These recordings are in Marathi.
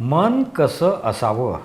मन कसं असावं?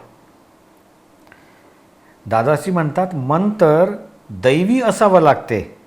दादाजी म्हणतात मन तर दैवी असावं लागते.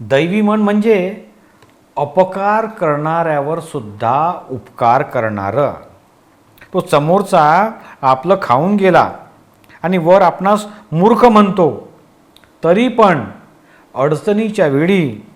दैवी मन म्हणजे अपकार करणाऱ्यावर सुद्धा उपकार करणारं. तो समोरचा आपलं खाऊन गेला आणि वर आपणास मूर्ख म्हणतो. तरी पण अडचणीच्या वेळी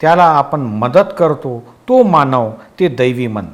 त्याला आपण मदत करतो. तो मानव ते दैवी मन.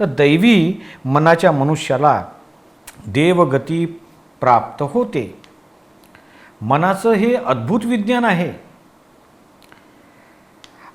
तर दैवी मनाच्या मनुष्याला देवगती प्राप्त होते. मनाचं हे अद्भुत विज्ञान आहे.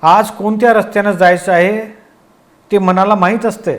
आज कोणत्या रस्त्यानं जायचं आहे ते मनाला माहीत असते.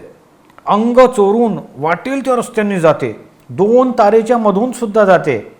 अंग चोरून वाटेल त्या रस्त्यांनी जाते. दोन तारेच्या मधून सुद्धा जाते.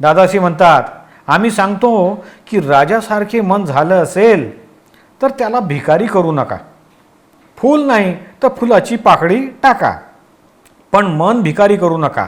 दादाशी म्हणतात आम्ही सांगतो की राजासारखे मन झालं असेल तर त्याला भिकारी करू नका. फूल नाही तर फुलाची पाकळी टाका. पण मन भिकारी करू नका.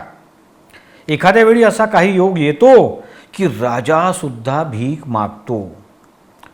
एखाद्या वेळी असा काही योग येतो की राजासुद्धा भीक मागतो.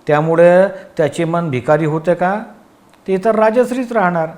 त्यामुळे त्याचे मन भिकारी होते का? ते तर राजश्रीच राहणार.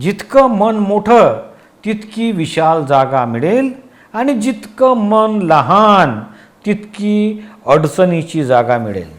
जितकं मन मोठं तितकी विशाल जागा मिळेल आणि जितकं मन लहान तितकी अडचणीची जागा मिळेल.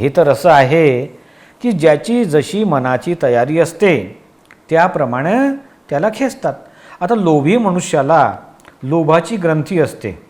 हे तर असं आहे की ज्याची जशी मनाची तयारी असते त्याप्रमाणे त्याला खेचतात. आता लोभी मनुष्याला लोभाची ग्रंथी असते.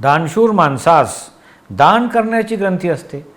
दानशूर माणसास दान करण्याची ग्रंथी असते.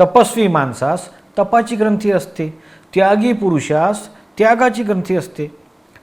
तपस्वी माणसास तपाची ग्रंथी असते. त्यागी पुरुषास त्यागाची ग्रंथी असते.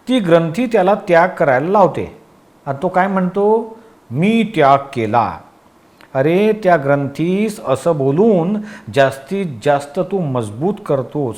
ती ग्रंथी त्याला त्याग करायला लावते. आणि तो काय म्हणतो? मी त्याग केला. अरे त्या ग्रंथीस असं बोलून जास्तीत जास्त तू मजबूत करतोस.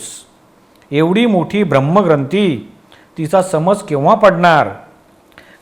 एवढी मोठी ब्रह्मग्रंथी तिचा समज केव्हा पडणार?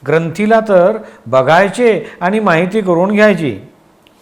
ग्रंथीला तर बघायचे आणि माहिती करून घ्यायची.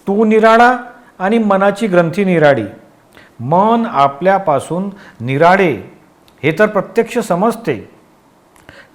तू निराळा आणि मनाची ग्रंथी निराडी मन आपल्यापासून निराडे हे तर प्रत्यक्ष समजते.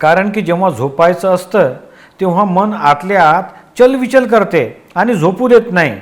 कारण की जेव्हा झोपायचं असतं तेव्हा मन आतल्या आत चलविचल करते. आणि झोपू देत नाही.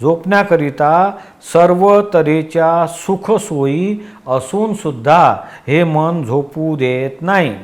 झोपण्याकरिता सर्व तऱ्हेच्या सुखसोयी असून सुद्धा हे मन झोपू देत नाही.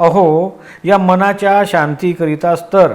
अहो या मनाच्या शांतीकरिताच तर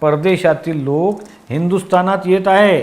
परदेशातील लोक हिंदुस्थानात येत आहे.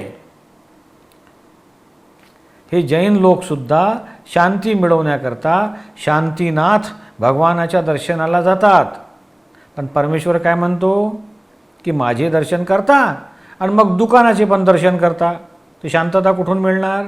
हे जैन लोकसुद्धा शांती मिळवण्याकरता शांतीनाथ भगवानाच्या दर्शनाला जातात. पण परमेश्वर काय म्हणतो? की माझे दर्शन करता आणि मग दुकानाचे पण दर्शन करता. तर शांतता कुठून मिळणार?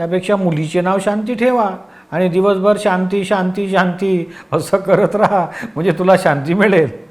यापेक्षा मुलीचे नाव शांती ठेवा आणि दिवसभर शांती शांती शांती असं करत राहा. म्हणजे तुला शांती मिळेल.